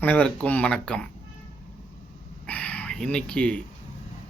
அனைவருக்கும் வணக்கம். இன்னைக்கு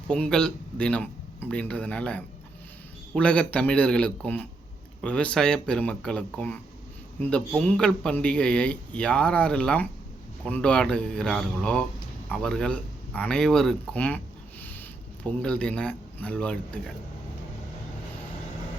பொங்கல் தினம் அப்படின்றதுனால உலகத் தமிழர்களுக்கும் விவசாய பெருமக்களுக்கும் இந்த பொங்கல் பண்டிகையை யாரெல்லாம் கொண்டாடுகிறார்களோ அவர்கள் அனைவருக்கும் பொங்கல் தின நல்வாழ்த்துக்கள்.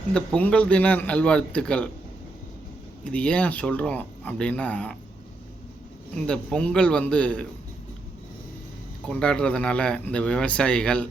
இந்த பொங்கல் தின நல்வாழ்த்துக்கள் இது ஏன் சொல்கிறோம் அப்படின்னா இந்த பொங்கல் வந்து கொண்டாடுறதுனால இந்த விவசாயிகள்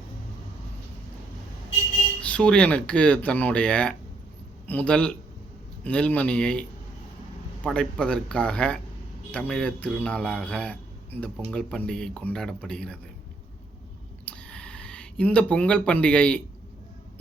சூரியனுக்கு தன்னுடைய முதல் நெல்மணியை படைப்பதற்காக தமிழர் திருநாளாக இந்த பொங்கல் பண்டிகை கொண்டாடப்படுகிறது. இந்த பொங்கல் பண்டிகை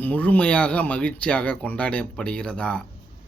முழுமையாக மகிழ்ச்சியாக கொண்டாடப்படுகிறதா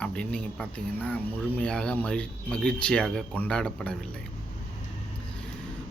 அப்படின்னு நீங்கள் பார்த்தீங்கன்னா முழுமையாக மகிழ் மகிழ்ச்சியாக கொண்டாடப்படவில்லை.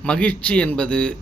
மகிழ்ச்சி என்பது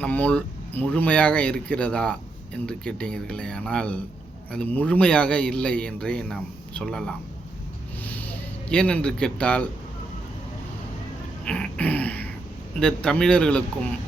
நம்முள் முழுமையாக இருக்கிறதா என்று கேட்டீர்களே ஆனால் அது முழுமையாக இல்லை என்றே நாம் சொல்லலாம். ஏனென்று கேட்டால் இந்த தமிழர்களுக்கும்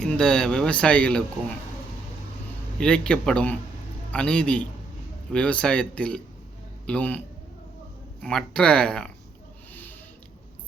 இந்த விவசாயிகளுக்கும் இழைக்கப்படும் அநீதி விவசாயத்திலும் மற்ற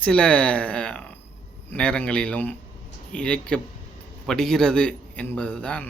சில நேரங்களிலும் இழைக்கப்படுகிறது என்பது தான்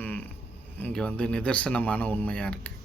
இங்கே வந்து நிதர்சனமான உண்மையாக இருக்குது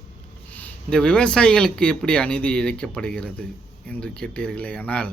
இந்த விவசாயிகளுக்கு எப்படி அநீதி இழைக்கப்படுகிறது என்று கேட்டீர்களே ஆனால்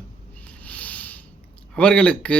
அவர்களுக்கு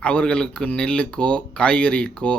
அவர்களுக்கு நெல்லுக்கோ காய்கறிக்கோ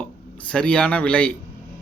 சரியான விலை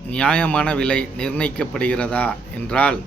நியாயமான விலை நிர்ணயிக்கப்படுகிறதா என்றால்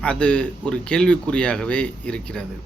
அது ஒரு கேள்விக்குறியாகவே இருக்கிறது.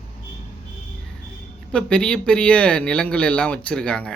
இப்போ பெரிய பெரிய நிலங்கள் எல்லாம் வச்சுருக்காங்க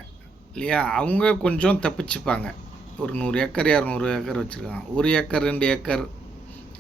இல்லையா? அவங்க கொஞ்சம் தப்பிச்சுப்பாங்க. ஒரு நூறு ஏக்கர் இரநூறு ஏக்கர் வச்சுருக்காங்க. ஒரு ஏக்கர் ரெண்டு ஏக்கர்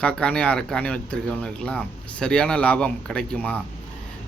காக்கானே அரைக்கானே வச்சுருக்கவங்களுக்கெல்லாம் சரியான லாபம் கிடைக்குமா?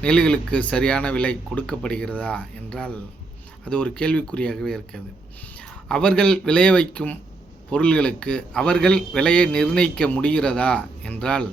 நெல்லுகளுக்கு சரியான விலை கொடுக்கப்படுகிறதா என்றால் அது ஒரு கேள்விக்குறியாகவே இருக்கிறது. அவர்கள் விளைய வைக்கும் பொருள்களுக்கு அவர்கள் விலையை நிர்ணயிக்க முடிகிறதா என்றால்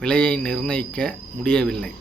விலையை நிர்ணயிக்க முடியவில்லை.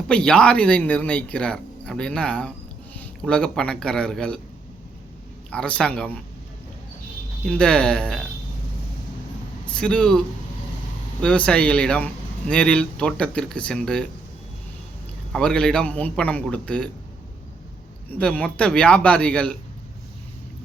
அப்போ யார் இதை நிர்ணயிக்கிறார்? அப்படின்னா உலக பணக்காரர்கள் அரசாங்கம் இந்த சிறு விவசாயிகளிடம் நேரில் தோட்டத்திற்கு சென்று அவர்களிடம் முன்பணம் கொடுத்து இந்த மொத்த வியாபாரிகள்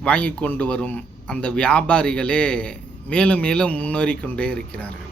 வாங்கி கொண்டு வரும் அந்த வியாபாரிகளே மேலும் மேலும் முன்னேறிக்கொண்டே இருக்கிறார்கள்.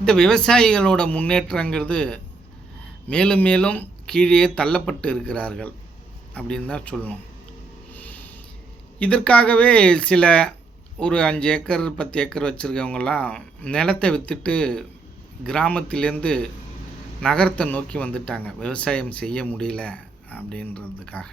இந்த விவசாயிகளோட முன்னேற்றங்கிறது மேலும் மேலும் கீழே தள்ளப்பட்டு இருக்கிறார்கள் அப்படின்னு தான் சொல்லணும். இதற்காகவே சில ஒரு அஞ்சு ஏக்கர் பத்து ஏக்கர் வச்சுருக்கவங்கெல்லாம் நிலத்தை விற்றுட்டு கிராமத்திலேருந்து நகரத்தை நோக்கி வந்துட்டாங்க. விவசாயம் செய்ய முடியல அப்படின்றதுக்காக.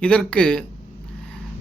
இதற்கு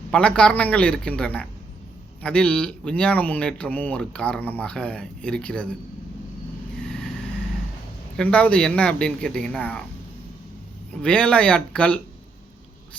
பல காரணங்கள் இருக்கின்றன. அதில் விஞ்ஞான முன்னேற்றமும் ஒரு காரணமாக இருக்கிறது. ரெண்டாவது என்ன அப்படின்னு கேட்டிங்கன்னா வேலையாட்கள்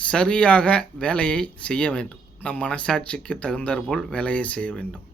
சரியாக வேலையை செய்ய வேண்டும். நம் மனசாட்சிக்கு தகுந்தாற்போல் வேலையை செய்ய வேண்டும்.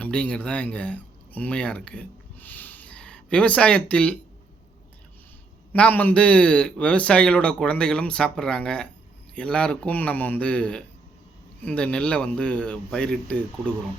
அப்படிங்கிறது தான் இங்கே உண்மையாக இருக்குது விவசாயத்தில் நாம் வந்து விவசாயிகளோட குழந்தைகளும் சாப்பிட்றாங்க. எல்லாருக்கும் நம்ம வந்து இந்த நெல்லை வந்து பயிரிட்டு கொடுக்குறோம்.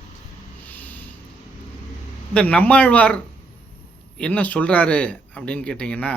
இந்த நம்மாழ்வார் என்ன சொல்கிறாரு அப்படின்னு கேட்டிங்கன்னா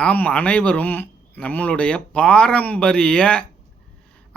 நாம் அனைவரும் நம்மளுடைய பாரம்பரிய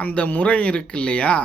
அந்த முறை இருக்கு இல்லையா?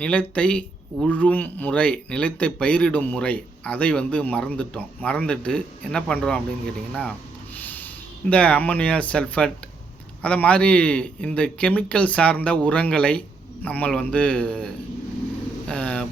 நிலத்தை உழும் முறை நிலத்தை பயிரிடும் முறை. அதை வந்து மறந்துட்டோம். மறந்துட்டு என்ன பண்ணுறோம் அப்படின்னு கேட்டிங்கன்னா இந்த அம்மோனியா சல்ஃபட் அதை மாதிரி இந்த கெமிக்கல் சார்ந்த உரங்களை நம்ம வந்து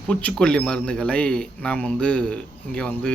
பூச்சிக்கொல்லி மருந்துகளை நாம் வந்து இங்கே வந்து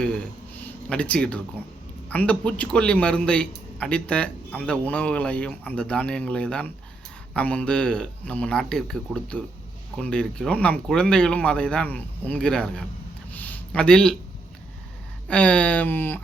அடிச்சுக்கிட்டு இருக்கும் அந்த பூச்சிக்கொல்லி மருந்தை அடித்த அந்த உணவுகளையும் அந்த தானியங்களை தான் நாம் வந்து நம்ம நாட்டிற்கு கொடுத்து கொண்டு இருக்கிறோம் நம் குழந்தைகளும் அதை தான் உண்கிறார்கள். அதில்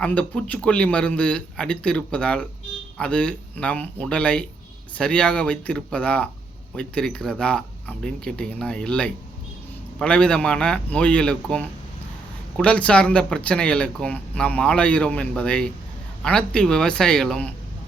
அந்த பூச்சிக்கொல்லி மருந்து அடித்திருப்பதால் அது நம் உடலை சரியாக வைத்திருப்பதா வைத்திருக்கிறதா அப்படின்னு கேட்டிங்கன்னா இல்லை. பலவிதமான நோய்களுக்கும் குடல் சார்ந்த பிரச்சனைகளுக்கும் நாம் ஆளாகிறோம் என்பதை அனைத்து விவசாயிகளும்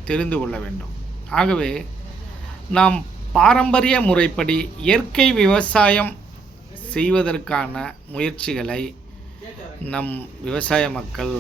தெரிந்து கொள்ள வேண்டும். ஆகவே நாம் பாரம்பரிய முறைப்படி இயற்கை விவசாயம் செய்வதற்கான முயற்சிகளை நம் விவசாய மக்கள்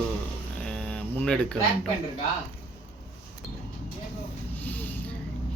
முன்னெடுக்க வேண்டும்.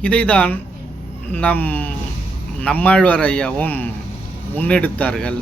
இதைதான் நம் நம்மாழ்வார் ஐயாவும் முன்னெடுத்தார்கள்.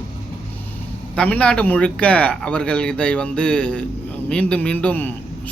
தமிழ்நாடு முழுக்க அவர்கள் இதை வந்து மீண்டும் மீண்டும்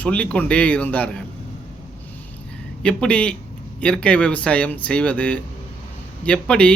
சொல்லிக்கொண்டே இருந்தார்கள். எப்படி இயற்கை விவசாயம் செய்வது? எப்படி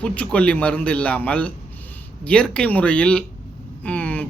பூச்சிக்கொல்லி மருந்து இல்லாமல் இயற்கை முறையில்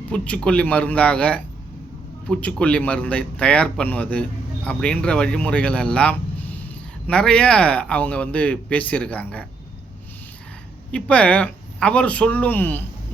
பூச்சிக்கொல்லி மருந்தாக பூச்சிக்கொல்லி மருந்தை தயார் பண்ணுவது அப்படின்ற வழிமுறைகள் எல்லாம் நிறைய அவங்க வந்து பேசியிருக்காங்க. இப்போ அவர் சொல்லும்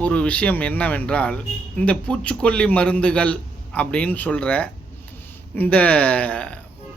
ஒரு விஷயம் என்னவென்றால் இந்த பூச்சிக்கொல்லி மருந்துகள் அப்படின்னு சொல்கிற இந்த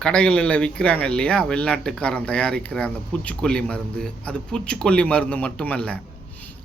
கடைகளில் விற்கிறாங்க இல்லையா? வெளிநாட்டுக்காரன் தயாரிக்கிற அந்த பூச்சிக்கொல்லி மருந்து. அது பூச்சிக்கொல்லி மருந்து மட்டுமல்ல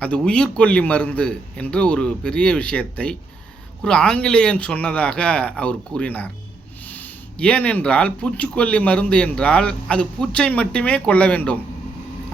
அது உயிர்கொல்லி மருந்து என்று ஒரு பெரிய விஷயத்தை ஒரு ஆங்கிலேயன் சொன்னதாக அவர் கூறினார். ஏனென்றால் பூச்சிக்கொல்லி மருந்து என்றால் அது பூச்சை மட்டுமே கொல்ல வேண்டும்.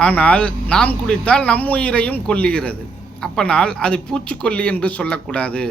ஆனால் நாம் குடித்தால் நம் உயிரையும் கொல்லுகிறது. அப்பனால் அது பூச்சிக்கொல்லி என்று சொல்லக்கூடாது.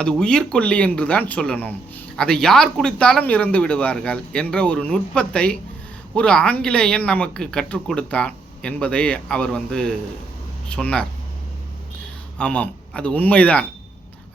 அது உயிர்கொல்லி என்று தான் சொல்லணும். அதை யார் குடித்தாலும் இறந்து விடுவார்கள் என்ற ஒரு நுட்பத்தை ஒரு ஆங்கிலேயன் நமக்கு கற்றுக் கொடுத்தான் என்பதை அவர் வந்து சொன்னார். ஆமாம் அது உண்மைதான்.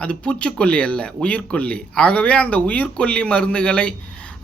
அது பூச்சிக்கொல்லி அல்ல உயிர்கொல்லி ஆகவே அந்த உயிர்கொல்லி மருந்துகளை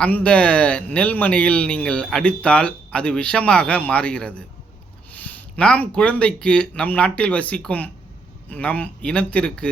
அந்த நெல்மணியில் நீங்கள் அடித்தால் அது விஷமாக மாறுகிறது. நாம் குழந்தைக்கு நம் நாட்டில் வசிக்கும் நம் இனத்திற்கு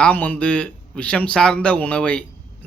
நாம் வந்து விஷம் சார்ந்த உணவை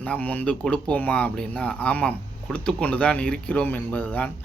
நாம் வந்து கொடுப்போமா அப்படின்னா ஆமாம் கொடுத்து கொண்டு தான் இருக்கிறோம் என்பதுதான்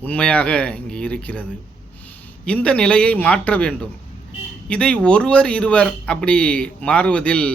உண்மையாக இங்கே இருக்கிறது. இந்த நிலையை மாற்ற வேண்டும். இதை ஒருவர் இருவர் அப்படி மாறுவதில்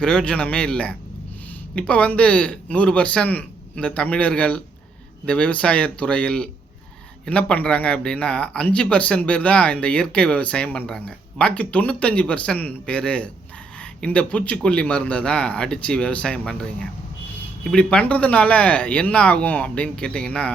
பிரயோஜனமே இல்லை. இப்போ வந்து நூறு பர்சன்ட் இந்த தமிழர்கள் இந்த விவசாயத்துறையில் என்ன பண்ணுறாங்க அப்படின்னா அஞ்சு பர்சன்ட் பேர் தான் இந்த இயற்கை விவசாயம் பண்ணுறாங்க பாக்கி தொண்ணூத்தஞ்சு பர்சன்ட் பேர் இந்த பூச்சிக்கொல்லி மருந்தை தான் அடித்து விவசாயம் பண்ணுறீங்க இப்படி பண்ணுறதுனால என்ன ஆகும் அப்படின்னு கேட்டிங்கன்னா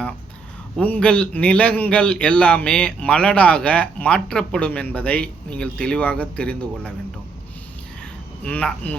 உங்கள் நிலங்கள் எல்லாமே மலடாக மாற்றப்படும் என்பதை நீங்கள் தெளிவாக தெரிந்து கொள்ள வேண்டும்.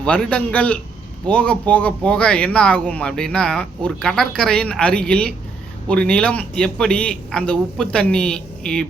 வருடங்கள் போக போக போக என்ன ஆகும் அப்படின்னா ஒரு கடற்கரையின் அருகில் ஒரு நிலம் எப்படி அந்த உப்பு தண்ணி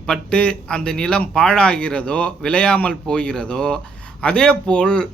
பட்டு அந்த நிலம் பாழாகிறதோ விளையாமல் போகிறதோ அதே போல்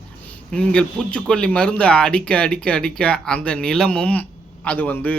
நீங்கள் பூச்சிக்கொல்லி மருந்து அடிக்க அடிக்க அடிக்க அந்த நிலமும் அது வந்து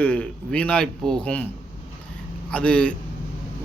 வீணாய் போகும். அது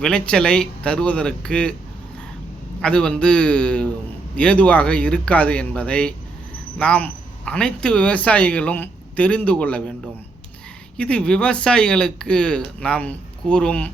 விளைச்சலை தருவதற்கு அது வந்து ஏதுவாக இருக்காது என்பதை நாம் அனைத்து விவசாயிகளும் தெரிந்து கொள்ள வேண்டும். இது விவசாயிகளுக்கு நாம் கூறும்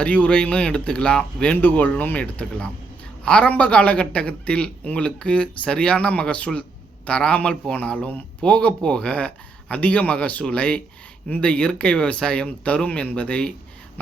அறிவுரைன்னு எடுத்துக்கலாம் வேண்டுகோள்னும் எடுத்துக்கலாம். ஆரம்ப காலகட்டத்தில் உங்களுக்கு சரியான மகசூல் தராமல் போனாலும் போக போக அதிக மகசூலை இந்த இயற்கை விவசாயம் தரும் என்பதை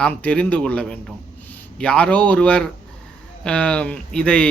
நாம் தெரிந்து கொள்ள வேண்டும். யாரோ ஒருவர் இதை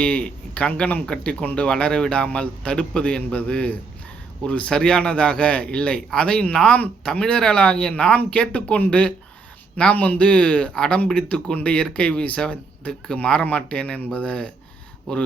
கங்கணம் கட்டிக்கொண்டு வளர விடாமல் தடுப்பது என்பது ஒரு சரியானதாக இல்லை. அதை நாம் தமிழர்களாகிய நாம் கேட்டுக்கொண்டு நாம் வந்து அடம் பிடித்து கொண்டு இயற்கை விவசாயத்துக்கு மாற மாட்டேன் என்பதை ஒரு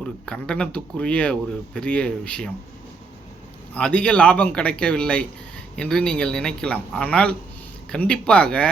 ஒரு கண்டனத்துக்குரிய ஒரு பெரிய விஷயம். அதிக லாபம் கிடைக்கவில்லை என்று நீங்கள் நினைக்கலாம். ஆனால் கண்டிப்பாக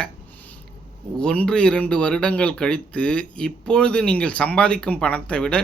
ஒன்று இரண்டு வருடங்கள் கழித்து இப்பொழுது நீங்கள் சம்பாதிக்கும் பணத்தை விட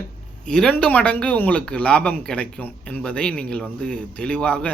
இரண்டு மடங்கு உங்களுக்கு லாபம் கிடைக்கும் என்பதை நீங்கள் வந்து தெளிவாக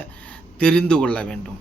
தெரிந்து கொள்ள வேண்டும்.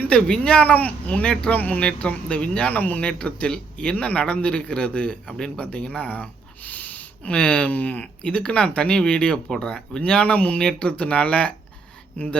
இந்த விஞ்ஞானம் முன்னேற்றம் முன்னேற்றம் இந்த விஞ்ஞான முன்னேற்றத்தில் என்ன நடந்திருக்கிறது அப்படின்னு பார்த்தீங்கன்னா இதுக்கு நான் தனி வீடியோ போடுறேன். விஞ்ஞான முன்னேற்றத்தினால இந்த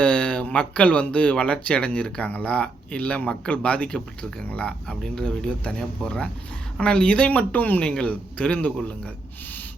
மக்கள் வந்து வளர்ச்சி அடைஞ்சிருக்காங்களா? இல்லை மக்கள் பாதிக்கப்பட்டிருக்காங்களா? அப்படின்ற வீடியோ தனியாக போடுறேன். ஆனால் இதை மட்டும் நீங்கள் தெரிந்து கொள்ளுங்கள்.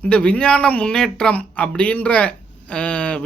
இந்த விஞ்ஞான முன்னேற்றம் அப்படின்ற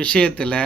விஷயத்தில்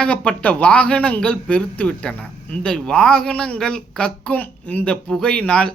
ஏகப்பட்ட வாகனங்கள் பெருத்து விட்டன. இந்த வாகனங்கள் கக்கும் இந்த புகையினால்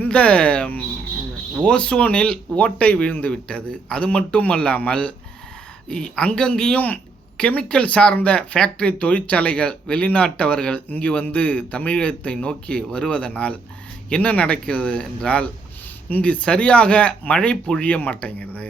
இந்த ஓசோனில் ஓட்டை விழுந்து விட்டது. அது மட்டுமல்லாமல் அங்கங்கேயும் கெமிக்கல் சார்ந்த ஃபேக்டரி தொழிற்சாலைகள் வெளிநாட்டவர்கள் இங்கு வந்து தமிழகத்தை நோக்கி வருவதனால் என்ன நடக்கிறது என்றால் இங்கு சரியாக மழை பொழிய மாட்டேங்கிறது.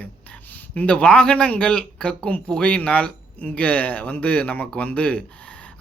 இந்த வாகனங்கள் கக்கும் புகையினால் இங்கே வந்து நமக்கு வந்து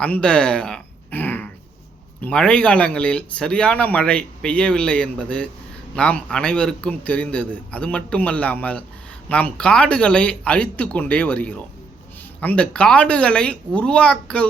அந்த மழை காலங்களில் சரியான மழை பெய்யவில்லை என்பது நாம் அனைவருக்கும் தெரிந்தது. அது மட்டுமல்லாமல் நாம் காடுகளை அழித்து கொண்டே வருகிறோம். அந்த காடுகளை உருவாக்க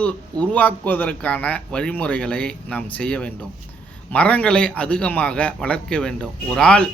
உருவாக்குவதற்கான வழிமுறைகளை நாம் செய்ய வேண்டும். மரங்களை அதிகமாக வளர்க்க வேண்டும். ஒரு ஆள்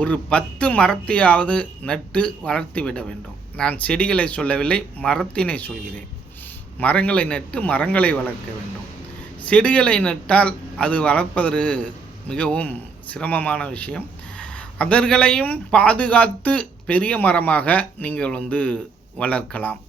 ஒரு பத்து மரத்தையாவது நட்டு வளர்த்து விட வேண்டும். நான் செடிகளை சொல்லவில்லை மரத்தினை சொல்கிறேன். மரங்களை நட்டு மரங்களை வளர்க்க வேண்டும். செடிகளை நட்டால் அது வளர்ப்பது மிகவும் சிரமமான விஷயம். அதர்களையும் பாதுகாத்து பெரிய மரமாக நீங்கள் வந்து வளர்க்கலாம்.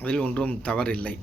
அதில் ஒன்றும் தவறில்லை.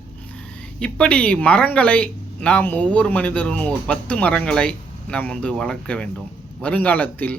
இப்படி மரங்களை நாம் ஒவ்வொரு மனிதரும் ஒரு பத்து மரங்களை நாம் வந்து வளர்க்க வேண்டும். வருங்காலத்தில்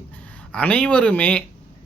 அனைவருமே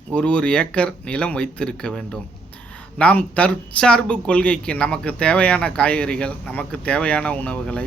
ஒரு ஒரு ஏக்கர் நிலம் வைத்திருக்க வேண்டும். நாம் தற்சார்பு கொள்கைக்கு நமக்கு தேவையான காய்கறிகள் நமக்கு தேவையான உணவுகளை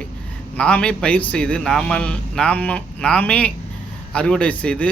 நாமே பயிர் செய்து நாமல் நாம் நாமே அறுவடை செய்து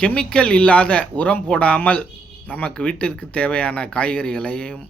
கெமிக்கல் இல்லாத உரம் போடாமல் நமக்கு வீட்டிற்கு தேவையான காய்கறிகளையும்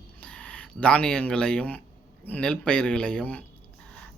தானியங்களையும் நெல் பயிர்களையும்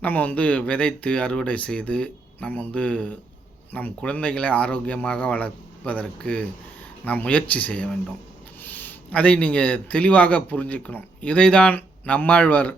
நம்ம வந்து விதைத்து அறுவடை செய்து நம்ம வந்து நம் குழந்தைகளை ஆரோக்கியமாக வளர்ப்பதற்கு நாம் முயற்சி செய்ய வேண்டும். அதை நீங்கள் தெளிவாக புரிஞ்சுக்கணும். இதைதான் நம்மாழ்வார்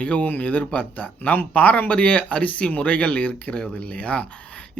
மிகவும் எதிர்பார்த்தார். நம் பாரம்பரிய அரிசி முறைகள் இருக்கிறது இல்லையா?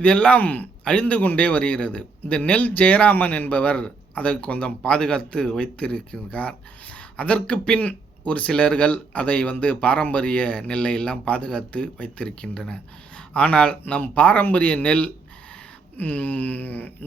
இதெல்லாம் அழிந்து கொண்டே வருகிறது. இந்த நெல் ஜெயராமன் என்பவர் அதை கொஞ்சம் பாதுகாத்து வைத்திருக்கிறார். அதற்கு பின் ஒரு சிலர்கள் அதை வந்து பாரம்பரிய நெல்லை எல்லாம் பாதுகாத்து வைத்திருக்கின்றன ஆனால் நம் பாரம்பரிய நெல்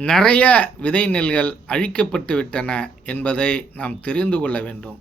நிறைய விதை நெல்கள் அழிக்கப்பட்டு விட்டன என்பதை நாம் தெரிந்து கொள்ள வேண்டும்.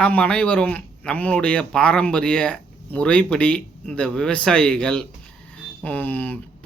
நாம் அனைவரும் நம்மளுடைய பாரம்பரிய முறைப்படி இந்த விவசாயிகள்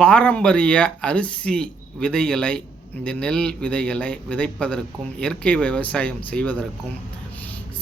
பாரம்பரிய அரிசி விதைகளை இந்த நெல் விதைகளை விதைப்பதற்கும் இயற்கை விவசாயம் செய்வதற்கும்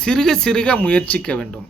சிறுக சிறுக முயற்சிக்க வேண்டும்.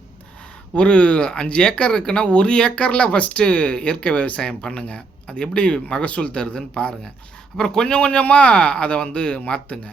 ஒரு அஞ்சு ஏக்கர் இருக்குன்னா ஒரு ஏக்கரில் ஃபஸ்ட்டு இயற்கை விவசாயம் பண்ணுங்கள் அது எப்படி மகசூல் தருதுன்னு பாருங்கள் அப்புறம் கொஞ்சம் கொஞ்சமாக அதை வந்து மாற்றுங்க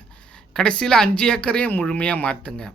கடைசியில் அஞ்சு ஏக்கரையும் முழுமையாக மாற்றுங்க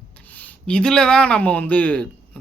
இதில் தான் நம்ம வந்து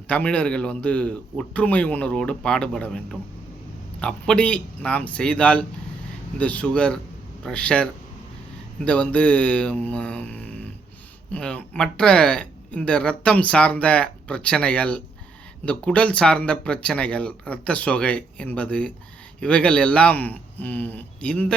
தமிழர்கள் வந்து ஒற்றுமை உணர்வோடு பாடுபட வேண்டும். அப்படி நாம் செய்தால் இந்த சுகர் ப்ரெஷர் இந்த வந்து மற்ற இந்த ரத்தம் சார்ந்த பிரச்சனைகள் இந்த குடல் சார்ந்த பிரச்சனைகள் இரத்த சோகை என்பது இவைகள் எல்லாம் இந்த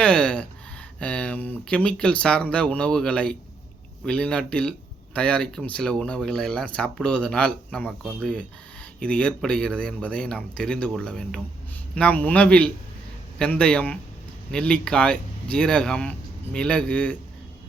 கெமிக்கல் சார்ந்த உணவுகளை வெளிநாட்டில் தயாரிக்கும் சில உணவுகளை எல்லாம் சாப்பிடுவதனால் நமக்கு வந்து இது ஏற்படுகிறது என்பதை நாம் தெரிந்து கொள்ள வேண்டும். நாம் உணவில் வெந்தயம் நெல்லிக்காய் ஜீரகம் மிளகு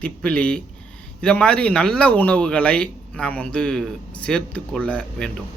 திப்பிலி இதை மாதிரி நல்ல உணவுகளை நாம் வந்து சேர்த்து கொள்ள வேண்டும்.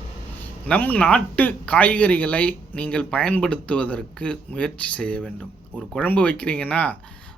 நம் நாட்டு காய்கறிகளை நீங்கள் பயன்படுத்துவதற்கு முயற்சி செய்ய வேண்டும். ஒரு குழம்பு வைக்கிறீங்கன்னா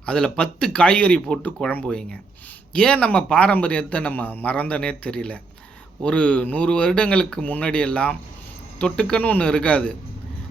அதில் பத்து காய்கறி போட்டு குழம்பு வைங்க. ஏன் நம்ம பாரம்பரியத்தை நம்ம மறந்தனே தெரியல. ஒரு நூறு வருடங்களுக்கு முன்னாடியெல்லாம் தொட்டுக்கன்னு ஒன்று இருக்காது.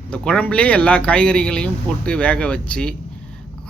அந்த குழம்புலேயே எல்லா காய்கறிகளையும் போட்டு வேக வச்சு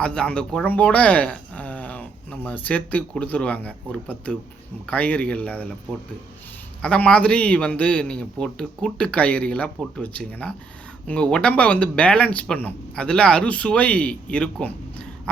அது அந்த குழம்போட நம்ம சேர்த்து கொடுத்துருவாங்க. ஒரு பத்து காய்கறிகள் அதில் போட்டு. அதை மாதிரி வந்து நீங்கள் போட்டு கூட்டு காய்கறிகளாக போட்டு வச்சிங்கன்னா உங்கள் உடம்பை வந்து பேலன்ஸ் பண்ணும். அதில் அறுசுவை இருக்கும்.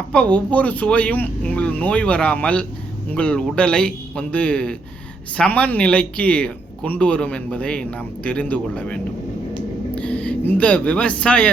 அப்போ ஒவ்வொரு சுவையும் உங்கள் நோய் வராமல் உங்கள் உடலை வந்து சமநிலைக்கு கொண்டு வரும் என்பதை நாம் தெரிந்து கொள்ள வேண்டும். இந்த விவசாய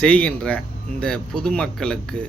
செய்கின்ற இந்த பொதுமக்களுக்கு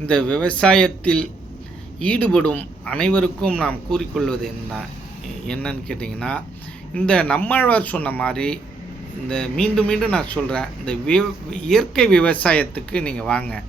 இந்த விவசாயத்தில் ஈடுபடும் அனைவருக்கும் நாம் கூறிக்கொள்வது என்ன என்னன்னு கேட்டிங்கன்னா இந்த நம்மாழ்வார் சொன்ன மாதிரி இந்த மீண்டும் மீண்டும் நான் சொல்கிறேன் இந்த வி- இயற்கை விவசாயத்துக்கு நீங்கள் வாங்க.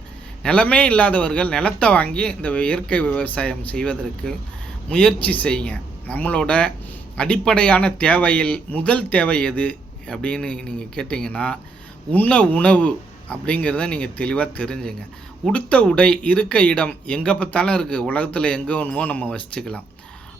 நிலமே இல்லாதவர்கள் நிலத்தை வாங்கி இந்த இயற்கை விவசாயம் செய்வதற்கு முயற்சி செய்யுங்க. நம்மளோட அடிப்படையான தேவையில் முதல் தேவை எது அப்படின்னு நீங்கள் கேட்டிங்கன்னா உண்ண உணவு. அப்படிங்கிறத நீங்கள் தெளிவாக தெரிஞ்சுங்க. உடுத்த உடை இருக்க இடம் எங்கே பார்த்தாலும் இருக்குது உலகத்தில் எங்கே வேணுமோ நம்ம வசிச்சுக்கலாம்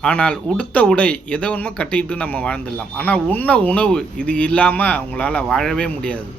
ஆனால் உடுத்த உடை எதை ஒன்றுமோ கட்டிக்கிட்டு நம்ம வாழ்ந்துடலாம். ஆனால் உண்ண உணவு இது இல்லாமல் உங்களால் வாழவே முடியாது.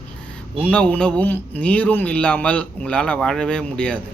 உண்ண உணவும் நீரும் இல்லாமல் உங்களால் வாழவே முடியாது.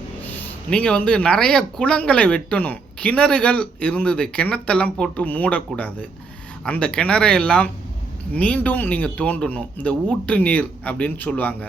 நீங்கள் வந்து நிறைய குளங்களை வெட்டணும். கிணறுகள் இருந்தது. கிணத்தெல்லாம் போட்டு மூடக்கூடாது. அந்த கிணறை எல்லாம் மீண்டும் நீங்கள் தோண்டணும். இந்த ஊற்று நீர் அப்படின்னு சொல்லுவாங்க.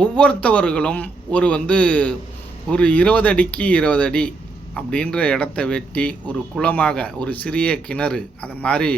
ஒவ்வொருத்தவர்களும் ஒரு வந்து ஒரு இருபது அடிக்கு இருபது அடி அப்படின்ற இடத்த வெட்டி ஒரு குளமாக ஒரு சிறிய கிணறு அதை மாதிரி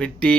வெட்டி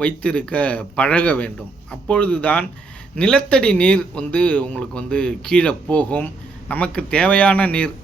வைத்திருக்க பழக வேண்டும். அப்பொழுதுதான் நிலத்தடி நீர் வந்து உங்களுக்கு வந்து கீழே போகும். நமக்கு தேவையான நீர்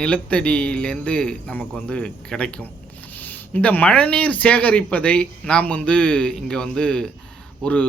நிலத்தடியிலேருந்து நமக்கு வந்து கிடைக்கும். இந்த மழைநீர் சேகரிப்பதை நாம் வந்து இங்கே வந்து ஒரு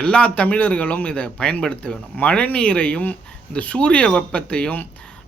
எல்லா தமிழர்களும் இதை பயன்படுத்த வேண்டும். மழைநீரையும் இந்த சூரிய வெப்பத்தையும்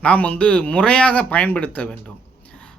நாம் வந்து முறையாக பயன்படுத்த வேண்டும்.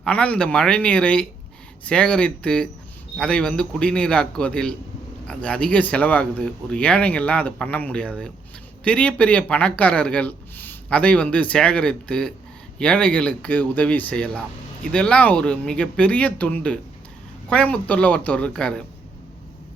ஆனால் இந்த மழைநீரை சேகரித்து அதை வந்து குடிநீராக்குவதில் அது அதிக செலவாகுது. ஒரு ஏழைங்கள்லாம் அதை பண்ண முடியாது. பெரிய பெரிய பணக்காரர்கள் அதை வந்து சேகரித்து ஏழைகளுக்கு உதவி செய்யலாம். இதெல்லாம் ஒரு மிகப்பெரிய தொண்டு. கோயம்புத்தூரில் ஒருத்தர் இருக்கார்.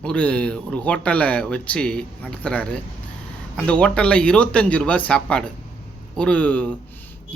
ஒரு ஒரு ஹோட்டலை வச்சு நடத்துகிறாரு அந்த ஹோட்டலில் இருபத்தஞ்சி ரூபா சாப்பாடு ஒரு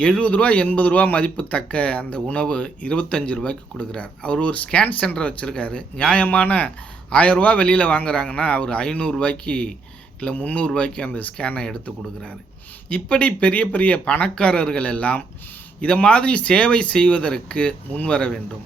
எழுபது ரூபா எண்பது ரூபா மதிப்பு தக்க அந்த உணவு இருபத்தஞ்சி ரூபாய்க்கு கொடுக்குறார். அவர் ஒரு ஸ்கேன் சென்டர் வச்சுருக்காரு. நியாயமான ஆயரூபா வெளியில் வாங்குறாங்கன்னா அவர் ஐநூறுரூவாய்க்கு இல்லை முந்நூறுரூவாய்க்கு அந்த ஸ்கேனை எடுத்து கொடுக்குறாரு. இப்படி பெரிய பெரிய பணக்காரர்கள் எல்லாம் இதை மாதிரி சேவை செய்வதற்கு முன்வர வேண்டும்.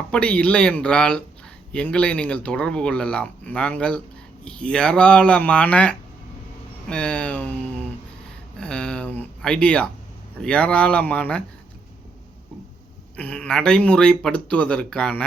அப்படி இல்லை என்றால் எங்களை நீங்கள் தொடர்பு கொள்ளலாம். நாங்கள் ஏராளமான ஐடியா ஏராளமான நடைமுறைப்படுத்துவதற்கான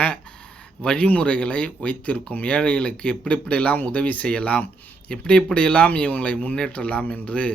வழிமுறைகளை வைத்திருக்கும். ஏழைகளுக்கு எப்படி எப்படியெல்லாம் உதவி செய்யலாம் எப்படி எப்படியெல்லாம் இவங்களை முன்னேற்றலாம் என்று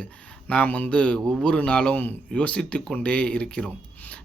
நாம் வந்து ஒவ்வொரு நாளும் யோசித்து கொண்டே இருக்கிறோம்.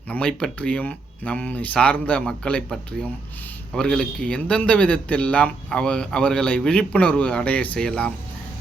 நம்மை பற்றியும் நம்மை சார்ந்த மக்களை பற்றியும் அவர்களுக்கு எந்தெந்த விதத்தெல்லாம் அவ அவர்களை விழிப்புணர்வு அடைய செய்யலாம்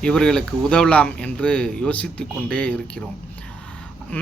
இவர்களுக்கு உதவலாம் என்று யோசித்து கொண்டே இருக்கிறோம்.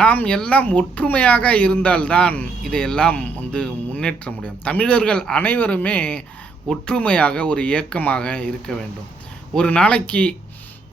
நாம் எல்லாம் ஒற்றுமையாக இருந்தால்தான் இதையெல்லாம் வந்து முன்னேற்ற முடியும். தமிழர்கள் அனைவருமே ஒற்றுமையாக ஒரு இயக்கமாக இருக்க வேண்டும். ஒரு நாளைக்கு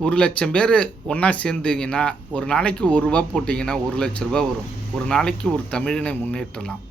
ஒரு லட்சம் பேர் ஒன்றா சேர்ந்தீங்கன்னா ஒரு நாளைக்கு ஒரு ரூபா போட்டிங்கன்னா ஒரு லட்ச ரூபா வரும். ஒரு நாளைக்கு ஒரு தமிழினை முன்னேற்றலாம்.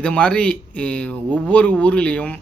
இது மாதிரி ஒவ்வொரு ஊர்லேயும்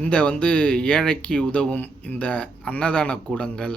இந்த வந்து ஏழைக்கு உதவும் இந்த அன்னதான கூடங்கள்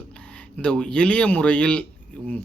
இந்த எளிய முறையில்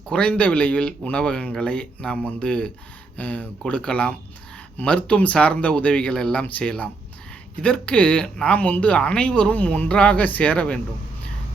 குறைந்த விலையில் உணவகங்களை நாம் வந்து கொடுக்கலாம். மருத்துவம் சார்ந்த உதவிகள் எல்லாம் செய்யலாம். இதற்கு நாம் வந்து அனைவரும் ஒன்றாக சேர வேண்டும்.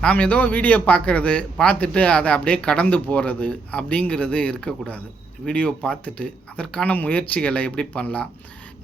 நாம் ஏதோ வீடியோ பார்க்குறது பார்த்துட்டு அதை அப்படியே கடந்து போகிறது அப்படிங்கிறது இருக்கக்கூடாது. வீடியோ பார்த்துட்டு அதற்கான முயற்சிகளை எப்படி பண்ணலாம்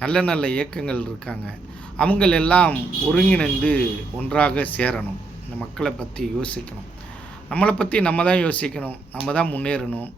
நல்ல நல்ல இயக்கங்கள் இருக்காங்க. அவங்களெல்லாம் ஒருங்கிணைந்து ஒன்றாக சேரணும். இந்த மக்களை பற்றி யோசிக்கணும். நம்மளை பற்றி நம்ம தான் யோசிக்கணும். நம்ம தான் முன்னேறணும்.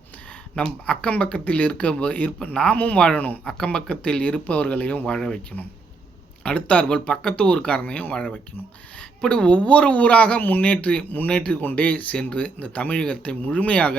நம் அக்கம் பக்கத்தில் இருக்க இருப்ப நாமும் வாழணும். அக்கம் பக்கத்தில் இருப்பவர்களையும் வாழ வைக்கணும். அடுத்தார்போல் பக்கத்து ஊர்க்காரனையும் வாழ வைக்கணும். இப்படி ஒவ்வொரு ஊராக முன்னேற்றி முன்னேற்றி கொண்டே சென்று இந்த தமிழகத்தை முழுமையாக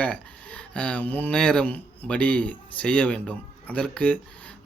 முன்னேறும்படி செய்ய வேண்டும். அதற்கு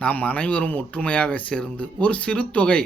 நாம் அனைவரும் ஒற்றுமையாக சேர்ந்து ஒரு சிறு தொகை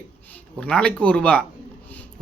ஒரு நாளைக்கு ஒரு ரூபா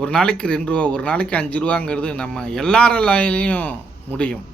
ஒரு நாளைக்கு ரெண்டு ரூபா ஒரு நாளைக்கு அஞ்சு ரூபாங்கிறது நம்ம எல்லாராலையும் முடியும்.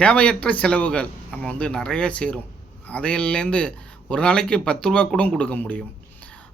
தேவையற்ற செலவுகள் நம்ம வந்து நிறைய செய்கிறோம் அதையிலேருந்து ஒரு நாளைக்கு பத்து ரூபா கூட கொடுக்க முடியும்.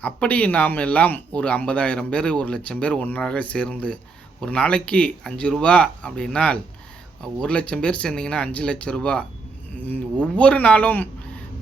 அப்படி நாம் எல்லாம் ஒரு ஐம்பதாயிரம் பேர் ஒரு லட்சம் பேர் ஒன்றாக சேர்ந்து ஒரு நாளைக்கு அஞ்சு ரூபா அப்படின்னால் ஒரு லட்சம் பேர் சேர்ந்தீங்கன்னா அஞ்சு லட்சம் ரூபா. ஒவ்வொரு நாளும்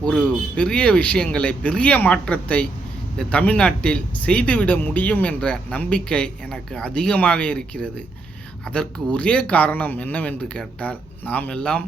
ஒரு பெரிய விஷயங்களை பெரிய மாற்றத்தை இந்த தமிழ்நாட்டில் செய்துவிட முடியும் என்ற நம்பிக்கை எனக்கு அதிகமாக இருக்கிறது. அதற்கு ஒரே காரணம் என்னவென்று கேட்டால் நாம் எல்லாம்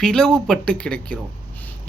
பிளவுபட்டு கிடக்கிறோம்.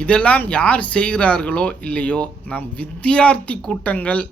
இதெல்லாம் யார் செய்கிறார்களோ இல்லையோ நாம் வித்தியார்த்தி கூட்டங்கள்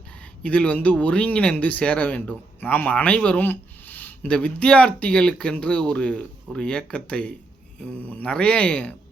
இதில் வந்து ஒருங்கிணைந்து சேர வேண்டும். நாம் அனைவரும் இந்த வித்தியார்த்திகளுக்கென்று ஒரு ஒரு இயக்கத்தை நிறைய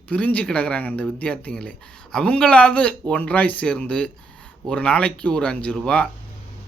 பிரிஞ்சு கிடக்கிறாங்க இந்த வித்தியார்த்திகளே அவங்களாவது ஒன்றாய் சேர்ந்து ஒரு நாளைக்கு ஒரு அஞ்சு ரூபா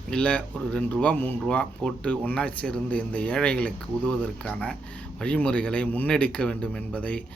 இல்லை ஒரு ரெண்டு ரூபா மூணு ரூபா போட்டு ஒன்றா சேர்ந்து இந்த ஏழைகளுக்கு உதவுவதற்கான வழிமுறைகளை முன்னெடுக்க வேண்டும் என்பதை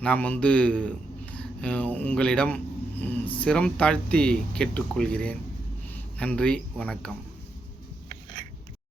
நாம் வந்து உங்களிடம் சிரம் தாழ்த்தி கேட்டுக்கொள்கிறேன். நன்றி வணக்கம்.